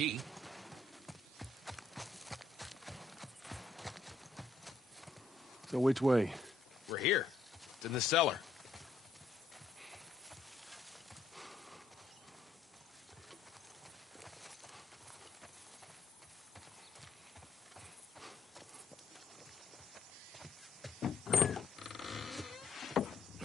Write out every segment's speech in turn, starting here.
key. So which way? We're here. It's in the cellar.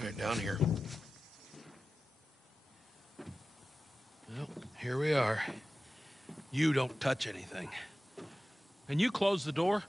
Right, down here. Well, here we are. You don't touch anything. And you close the door?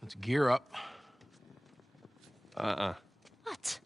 Let's gear up. Uh-uh. What?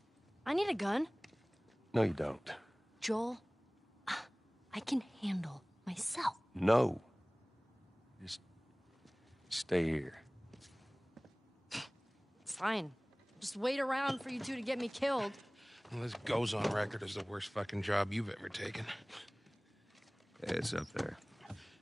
I need a gun. No, you don't. Joel, I can handle myself. No. Just stay here. It's fine. Just wait around for you two to get me killed. Well, this goes on record as the worst fucking job you've ever taken. It's up there.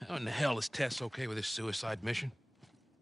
How in the hell is Tess okay with this suicide mission?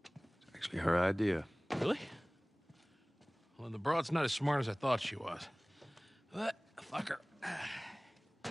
It's actually her idea. Really? Well, then the broad's not as smart as I thought she was. But, fuck her.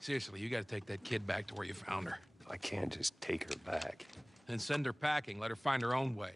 Seriously, you gotta take that kid back to where you found her. I can't just take her back. Then send her packing, let her find her own way.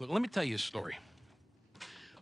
Look, let me tell you a story.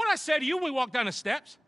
What I say to you when we walk down the steps?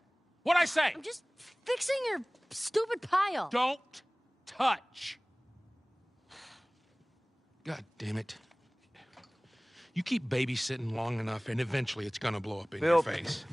What I say? I'm just fixing your stupid pile. Don't touch. God damn it. You keep babysitting long enough, and eventually it's gonna blow up in Bill. your face.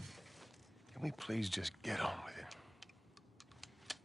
Can we please just get on with it?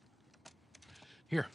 Here.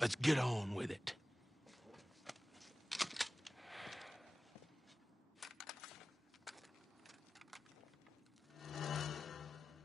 Let's get on with it.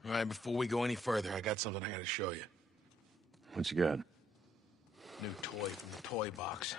All right, before we go any further, I got something I gotta show you. What you got? New toy from the toy box.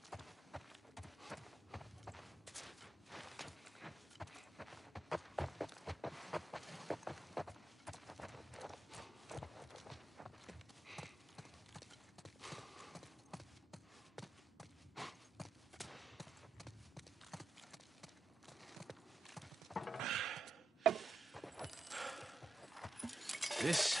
This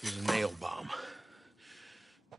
is a nail bomb.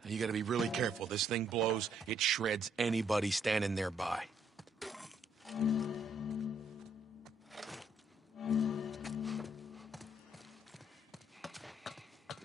Now, you gotta be really careful. This thing blows, it shreds anybody standing nearby.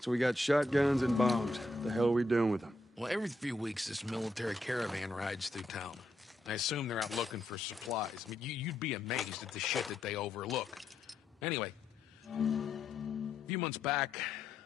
So we got shotguns and bombs. The hell are we doing with them? Well, every few weeks, this military caravan rides through town. I assume they're out looking for supplies. I mean, you, you'd be amazed at the shit that they overlook. Anyway, a few months back,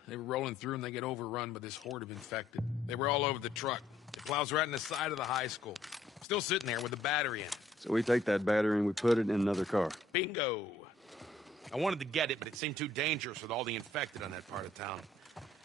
they were rolling through and they get overrun by this horde of infected. They were all over the truck. The plows right in the side of the high school. Still sitting there with the battery in it. So we take that battery and we put it in another car. Bingo! I wanted to get it, but it seemed too dangerous with all the infected on that part of town.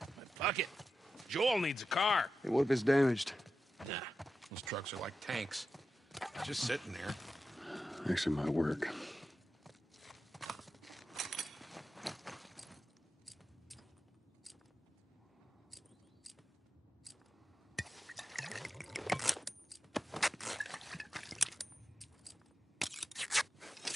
But fuck it. Joel needs a car. Hey, what if it's damaged? Nah, those trucks are like tanks. Just sitting there. Actually, might work.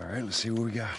All right, let's see what we got.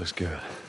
Looks good.